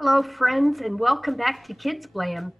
Hello, friends, and welcome back to Kids Blam,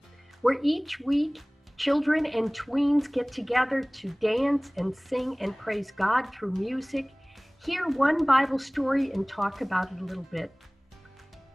where each week children and tweens get together to dance and sing and praise God through music, hear one Bible story, and talk about it a little bit.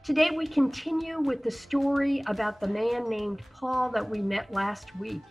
Today, we continue with the story about the man named Paul that we met last week.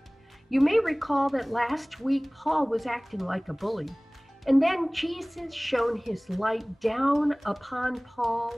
You may recall that last week Paul was acting like a bully. And then Jesus shone his light down upon Paul,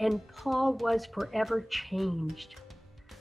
and Paul was forever changed.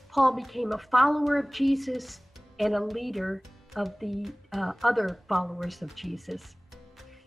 Paul became a follower of Jesus and a leader of the uh, other followers of Jesus.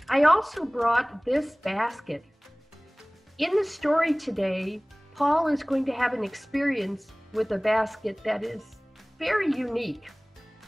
I also brought this basket. In the story today, Paul is going to have an experience with a basket that is very unique.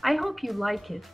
I hope you like it.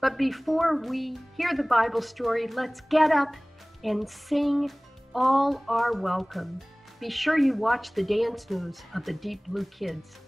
But before we hear the Bible story, let's get up and sing All Are Welcome. Be sure you watch the dance moves of the Deep Blue Kids.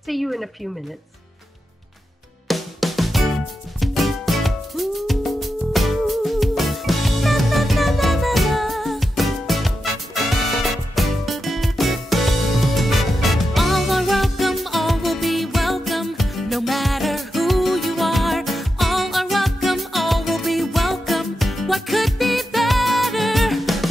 See you in a few minutes.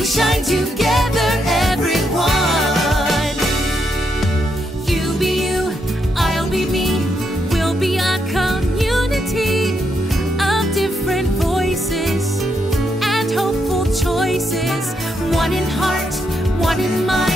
we shine together, everyone. You be you, I'll be me, we'll be a community of different voices and hopeful choices. One in heart, one in mind.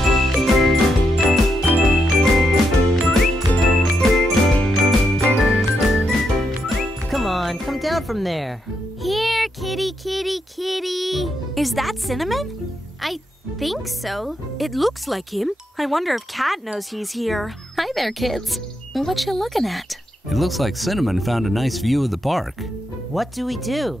From there. Here, kitty, kitty, kitty. Is that Cinnamon? I think so. It looks like him. I wonder if Cat knows he's here. Hi there, kids. What you looking at? It looks like Cinnamon found a nice view of the park. What do we do?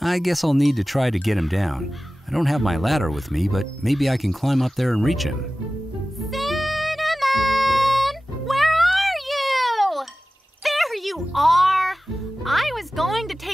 I guess I'll need to try to get him down. I don't have my ladder with me, but maybe I can climb up there and reach him.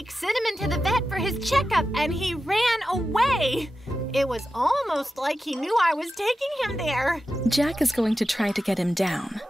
I was going to take Cinnamon to the vet for his checkup and he ran away. It was almost like he knew I was taking him there. Jack is going to try to get him down.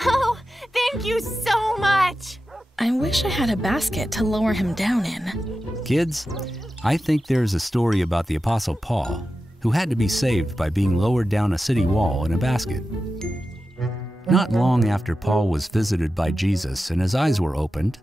Oh, thank you so much. I wish I had a basket to lower him down in. Kids, I think there's a story about the Apostle Paul who had to be saved by being lowered down a city wall in a basket. Not long after Paul was visited by Jesus and his eyes were opened,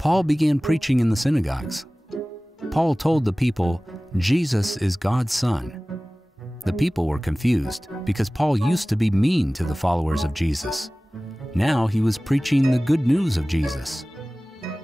Paul began preaching in the synagogues. Paul told the people, Jesus is God's Son. The people were confused because Paul used to be mean to the followers of Jesus. Now he was preaching the good news of Jesus.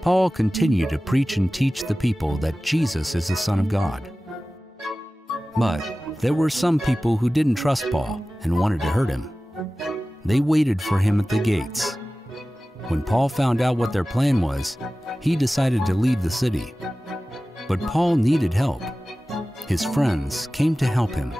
Paul continued to preach and teach the people that Jesus is the Son of God. But there were some people who didn't trust Paul and wanted to hurt him. They waited for him at the gates. When Paul found out what their plan was, he decided to leave the city. But Paul needed help. His friends came to help him.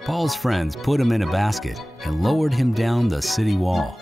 Paul's friends put him in a basket and lowered him down the city wall.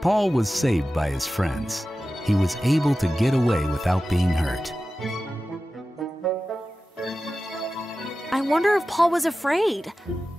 Paul was saved by his friends. He was able to get away without being hurt. I wonder if Paul was afraid.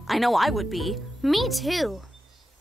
I know I would be. Me too.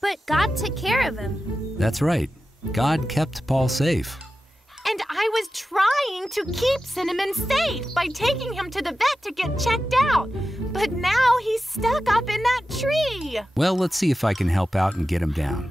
But God took care of him. That's right. God kept Paul safe. And I was trying to keep Cinnamon safe by taking him to the vet to get checked out. But now he's stuck up in that tree. Well, let's see if I can help out and get him down.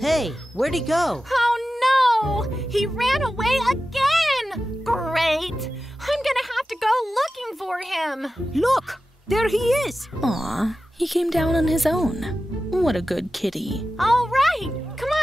Hey, where'd he go? Oh no! He ran away again! Great! I'm gonna have to go looking for him. Look, there he is. Aw, he came down on his own. What a good kitty. All right, come on, Cinnamon.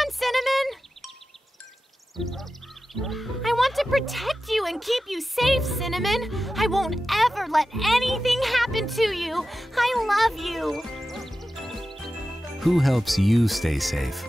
I want to protect you and keep you safe, Cinnamon. I won't ever let anything happen to you. I love you. Who helps you stay safe?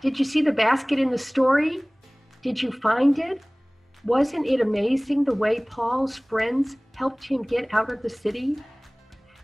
Did you see the basket in the story? Did you find it? Wasn't it amazing the way Paul's friends helped him get out of the city?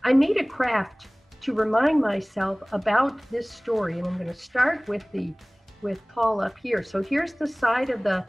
I made a craft to remind myself about this story, and I'm going to start with the with Paul up here. So here's the side of the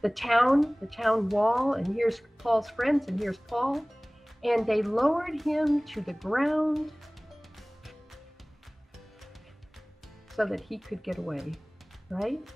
the town, the town wall, and here's Paul's friends, and here's Paul, and they lowered him to the ground so that he could get away, right?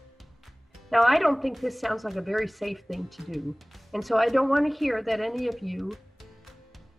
Now, I don't think this sounds like a very safe thing to do. And so I don't want to hear that any of you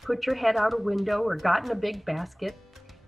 put your head out a window or got in a big basket.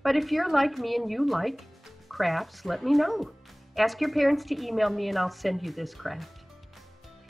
But if you're like me and you like crafts, let me know. Ask your parents to email me and I'll send you this craft.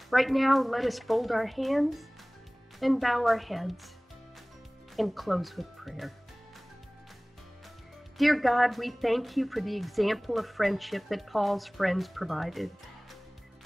Right now, let us fold our hands and bow our heads and close with prayer. Dear God, we thank you for the example of friendship that Paul's friends provided.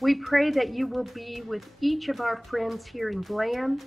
We pray that you will be with each of our friends here in Blam,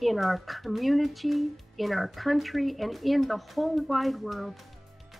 in our community, in our country, and in the whole wide world.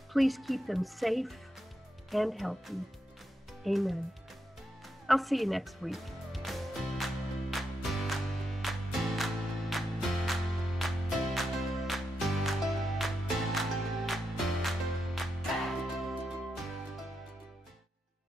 Please keep them safe and healthy. Amen. I'll see you next week.